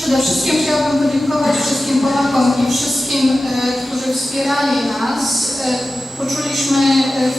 Przede wszystkim chciałabym podziękować wszystkim Polakom i wszystkim, e, którzy wspierali nas. E, Poczuliśmy e,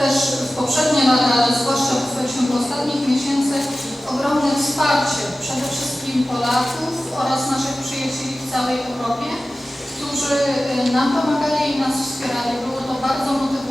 też w poprzednie lata, ale zwłaszcza w ostatnich miesięcy ogromne wsparcie przede wszystkim Polaków oraz naszych przyjaciół w całej Europie, którzy nam pomagali i nas wspierali. Było to bardzo motywujące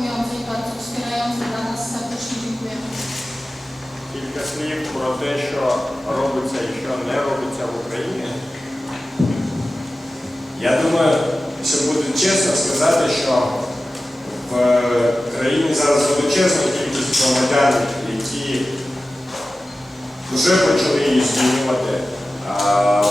Кілька слів про те, що робиться і що не робиться в Україні. Я думаю, що буде чесно сказати, що в країні зараз величезна кількість громадян, які вже почали її змінювати.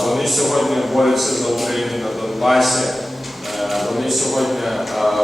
Вони сьогодні борються за Україну на Донбасі. Вони сьогодні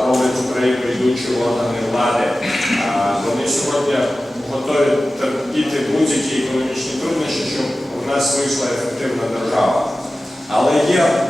роблять Україну йдучі органи влади. Вони сьогодні готові терпіти будь-які економічні труднощі, щоб у нас вийшла ефективна держава. Але є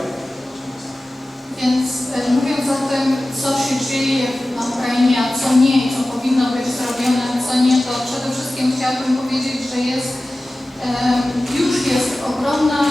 Więc e, mówiąc o tym, co się dzieje na Ukrainie, a co nie i co powinno być zrobione, a co nie, to przede wszystkim chciałabym powiedzieć, że jest, em, już jest ogromna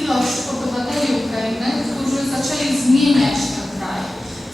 ilość obywateli Ukrainy, którzy zaczęli zmieniać ten kraj.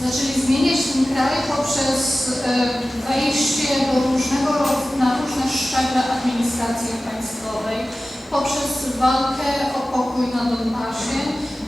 Zaczęli zmieniać ten kraj poprzez e, wejście do różnego, ro- na różne szczeble administracji państwowej, poprzez walkę o pokój na Donbasie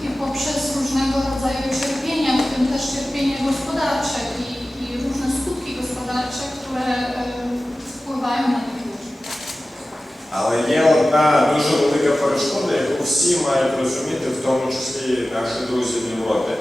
i poprzez różnego rodzaju cierpienia, w tym też cierpienie gospodarcze i, i różne skutki gospodarcze, które e, wpływają na tych ludzi. Але є одна дуже велика перешкода, яку всі мають розуміти, в тому числі і наші друзі в Європі.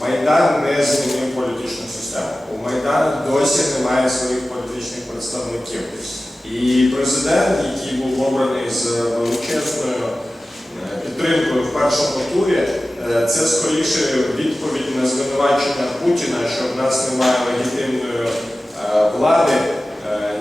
Майдан не змінив політичну систему. У Майдану досі немає своїх політичних представників. І президент, який був обраний з величезною е, підтримкою в першому турі, е, це скоріше відповідь на звинувачення Путіна, що в нас немає легітимної е, влади,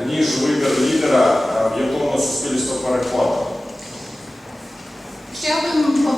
ніж вибір лідера, в якому суспільство переконано.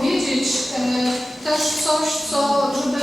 Powiedzieć e, też coś, co, żeby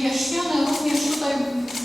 wyjaśnione również tutaj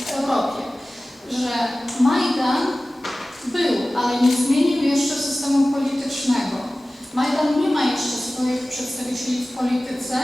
w Europie, że Majdan był, ale nie zmienił jeszcze systemu politycznego. Majdan nie ma jeszcze swoich przedstawicieli w polityce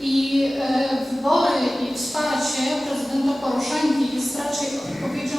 i e, wybory i wsparcie prezydenta Poroszenki jest raczej odpowiedzią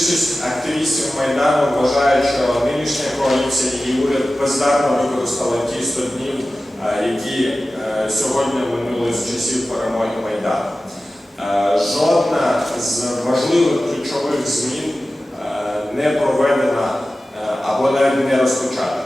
більшість активістів Майдану вважають, що нинішня коаліція і уряд бездарно використали ті 100 днів, е, які е, сьогодні минули з часів перемоги Майдану. Е, Жодна з важливих ключових змін не проведена або навіть не розпочата.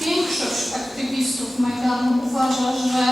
Większość aktywistów Majdanu uważa, że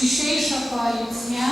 dzisiejsza koalicja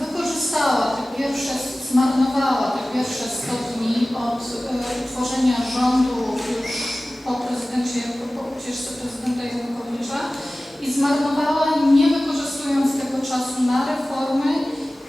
wykorzystała te pierwsze, zmarnowała te pierwsze 100 dni od e, utworzenia rządu już po prezydencie, po, po ucieczce prezydenta Janukowicza i zmarnowała nie wykorzystując tego czasu na reformy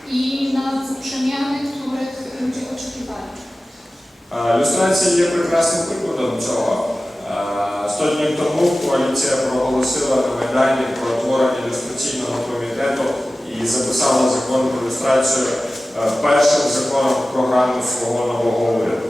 i na przemiany, których ludzie oczekiwali. Е, Люстрація є прекрасним прикладом цього. Е, 100 днів тому коаліція проголосила на Майдані про створення люстраційного комітету і записала закон про люстрацію е, першим законом в програму свого нового уряду.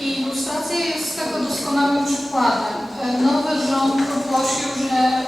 I ilustracja jest tego doskonałym przykładem. E, Nowy rząd ogłosił, że e,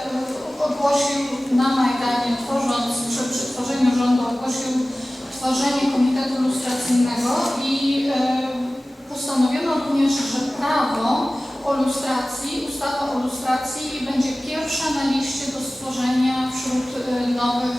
ogłosił na Majdanie, tworząc, przy, przy tworzeniu rządu ogłosił tworzenie Komitetu Lustracyjnego i e, postanowiono również, że prawo o lustracji, ustawa o lustracji będzie pierwsza na liście do stworzenia wśród e, nowych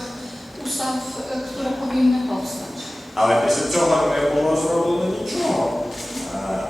ustaw, e, które powinny powstać. Але після цього не було зроблено нічого.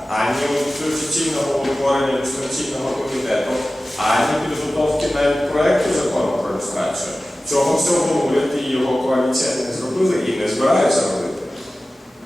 Ані офіційного утворення люстраційного комітету, ані підготовки навіть проекту закону про люстрацію. Цього всього уряд і його коаліція не зробили і не збираються робити.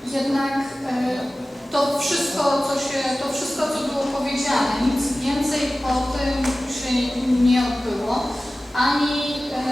Jednak e, to wszystko, co się, to wszystko, co było powiedziane, nic więcej po tym się nie odbyło. Ani e,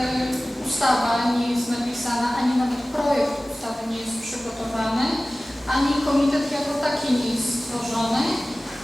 ustawa nie jest napisana, ani nawet projekt ustawy nie jest przygotowany, ani komitet jako taki nie jest stworzony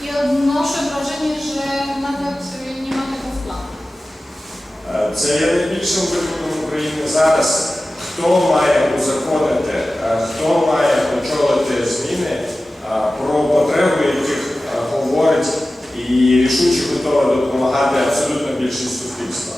I odnoszę wrażenie, że nawet nie ma tego w planie. Е, Це є найбільшим викликом України зараз. Хто має узаконити, е, хто має очолити зміни, е, про потребу яких е, говорить і рішуче готова допомагати абсолютно більшість суспільства.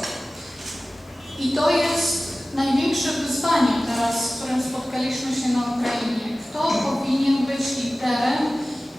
I to jest największe wyzwanie teraz, z którym spotkaliśmy się na Ukrainie. Kto powinien być liderem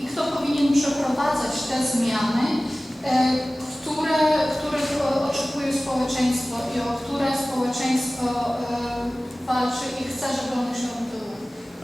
i kto powinien przeprowadzać te zmiany, e, które, których e, oczekuje społeczeństwo i o które społeczeństwo e, walczy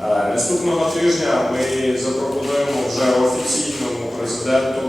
Наступного тижня ми запропонуємо вже офіційному президенту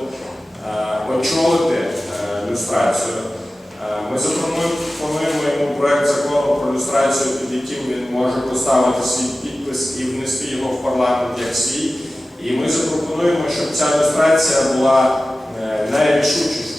е, очолити е, люстрацію. Е, Ми запропонуємо йому проект закону про люстрацію, під яким він може поставити свій підпис і внести його в парламент як свій. І ми запропонуємо, щоб ця люстрація була е, найрішучішою.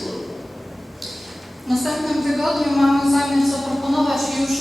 Następnym tygodniu mamy zamiar zaproponować już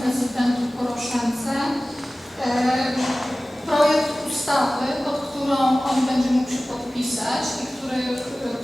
prezydentu Poroszence e, projekt ustawy, pod którą on będzie mógł się podpisać i który,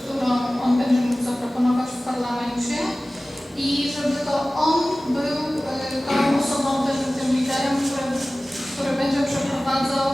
którą on będzie mógł zaproponować w parlamencie i żeby to on był y, tą osobą, tym, tym liderem, który, który będzie przeprowadzał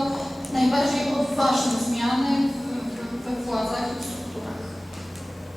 najbardziej odważne zmiany we władzach i strukturach.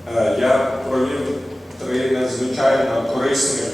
E, ja projekt, który jest nadzwyczajnie korysny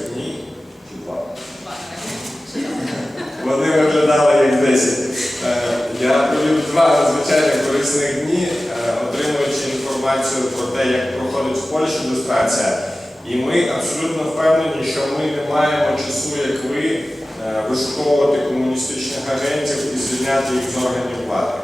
корисних дні, е, отримуючи інформацію про те, як проходить в Польщі ілюстрація. І ми абсолютно впевнені, що ми не маємо часу, як ви, е, вишуковувати комуністичних агентів і звільняти їх з органів влади.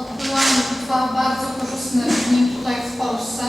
Odbyłam dwa bardzo korzystne dni tutaj w Polsce,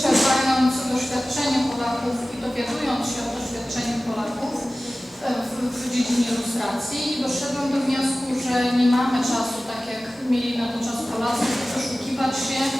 czerpając doświadczenie Polaków i dowiadując się o doświadczeniu Polaków w, dziedzinie ilustracji i doszedłem do wniosku, że nie mamy czasu, tak jak mieli na to czas Polacy, poszukiwać się e,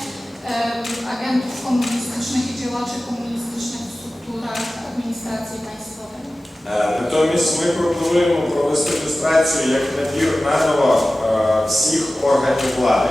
agentów komunistycznych i działaczy komunistycznych w strukturach administracji państwowej. Е, Натомість ми пропонуємо провести ілюстрацію як набір наново е, всіх органів влади,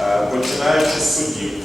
е, починаючи з судів, е,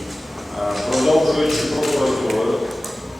продовжуючи прокуратурою,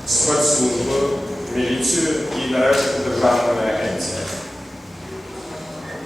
спецслужбою, milicję i nareszcie podejrzano na agencję.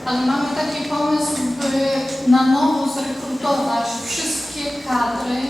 Ale mamy taki pomysł, by na nowo zrekrutować wszystkie kadry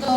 do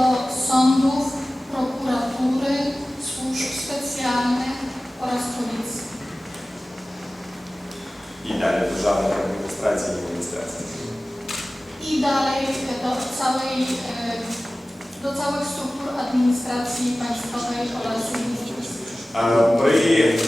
sądów, prokuratury, służb specjalnych oraz policji. I dalej do żadnej administracji i administracji. I dalej do całej, e, do całych struktur administracji państwowej oraz. Е, При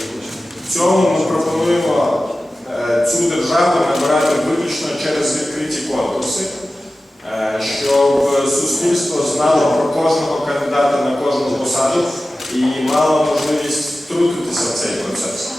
цьому ми пропонуємо е, цю державу набирати виключно через відкриті конкурси, е, щоб суспільство знало про кожного кандидата на кожну посаду і мало можливість втрутитися в цей процес.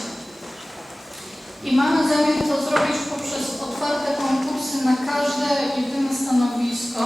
I mamy zamiar to zrobić poprzez otwarte konkursy na każde jedyne stanowisko,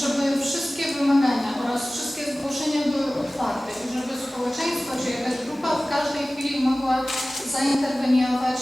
żeby wszystkie wymagania oraz wszystkie zgłoszenia były otwarte i żeby społeczeństwo zainterweniować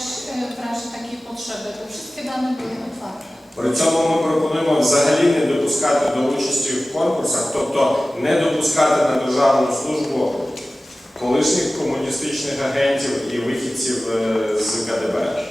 w razie takiej potrzeby, by wszystkie dane były otwarte. При цьому ми пропонуємо взагалі не допускати до участі в конкурсах, тобто не допускати на державну службу колишніх комуністичних агентів і вихідців е, з КДБ.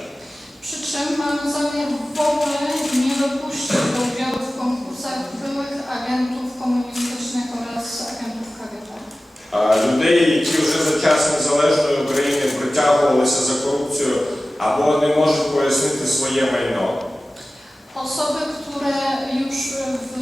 Przy czym mamy zamiar w ogóle nie dopuścić do udziału w konkursach byłych agentów komunistycznych oraz agentów KGB. А, Людей, які вже за час незалежної України притягувалися за корупцію або не можуть пояснити своє майно. Osoby, które już w,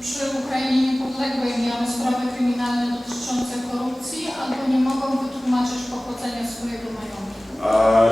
przy Ukrainie niepodległej miały sprawy kryminalne dotyczące korupcji albo nie mogą wytłumaczyć pochodzenia swojego majątku.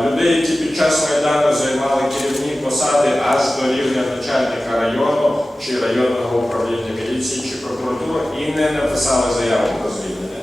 Людей, які під час Майдану займали керівні посади аж до рівня начальника району чи районного управління міліції чи прокуратури і не написали заяву про звільнення.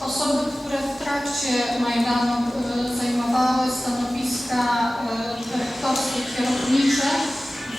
Osoby, które w trakcie Majdanu e, zajmowały stanowiska e, dyrektorskie, kierownicze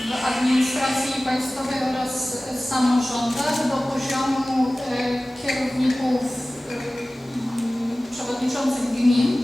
w administracji państwowej oraz e, samorządach do poziomu e, kierowników e, m, przewodniczących gmin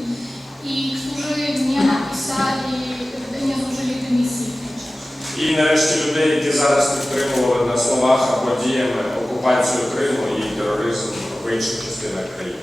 i którzy nie napisali, nie złożyli dymisji w tym czasie. І нарешті людей, які зараз підтримували на словах або діями окупацію Криму і тероризм в інших частинах країни.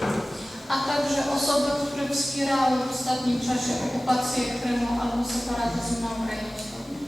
A także osoby, które wspierały w ostatnim czasie okupację Krymu albo separatyzm na Ukrainie Wschodniej.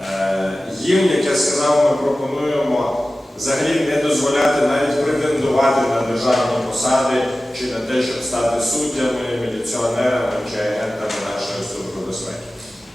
Е, Їм, як я сказав, ми пропонуємо взагалі не дозволяти навіть претендувати на державні посади чи на те, щоб стати суддями, міліціонерами чи агентами нашої служби безпеки.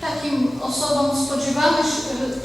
Takim osobom spodziewamy się,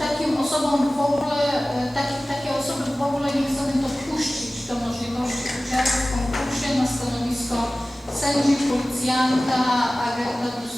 takim osobom w ogóle, e, taki, takie osoby w ogóle nie chcemy dopuścić do możliwości udziału w konkursie na stanowisko sędzi, policjanta, agenta do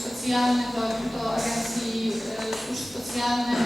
specjalnych, do, do agencji e, służb specjalnych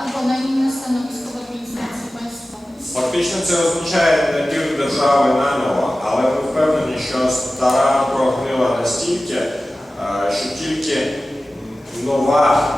albo na inne stanowisko w administracji państwowej. Фактично це означає не півдержави наново, але ми впевнені, що стара прогнила настільки, е, що тільки нова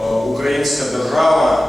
е, українська держава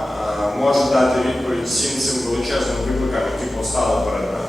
е, може дати відповідь всім цим величезним викликам, які постали перед нами.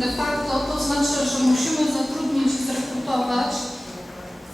De facto to znaczy, że musimy zatrudnić zrekrutować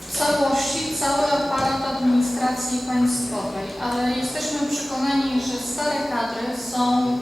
w całości cały aparat administracji państwowej, ale jesteśmy przekonani, że stare kadry są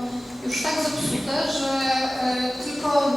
już tak zepsute, że e, tylko